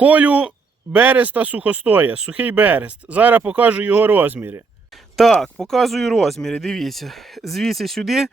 Колю береста сухостоя, сухий берест. Зараз покажу його розміри. Так, показую розміри. Дивіться. Звідси сюди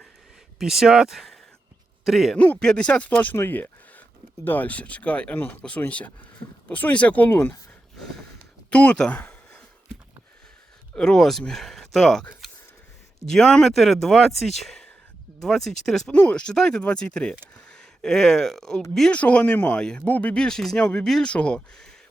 53. Ну, 50 точно є. Далі, чекай, а ну, посунься. Посунься колун. Тут розмір. Так. Діаметр 20, 24, ну, считайте 23. Е, більшого немає. Був би більший, зняв би більшого.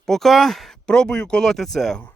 Поки пробую колоти цегу.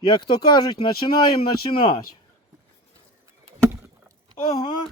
Як то кажуть, починаємо починати. Ага.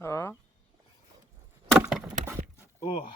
О. О,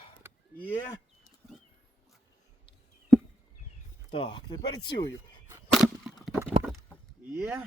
є. Так, тепер цюю. Є.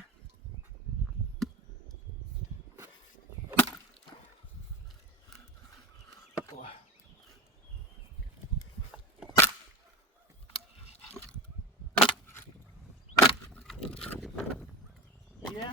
Є.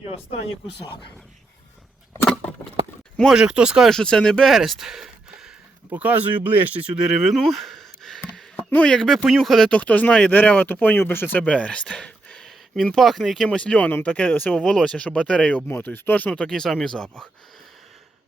І останній кусок. Може хто скаже, що це не берест. Показую ближче цю деревину. Ну, якби понюхали, то хто знає дерева, то поняв би, що це берест. Він пахне якимось льоном, таке волосся, що батареї обмотують. Точно такий самий запах.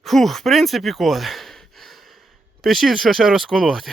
Фух, в принципі, коли. Пишіть, що ще розколоти.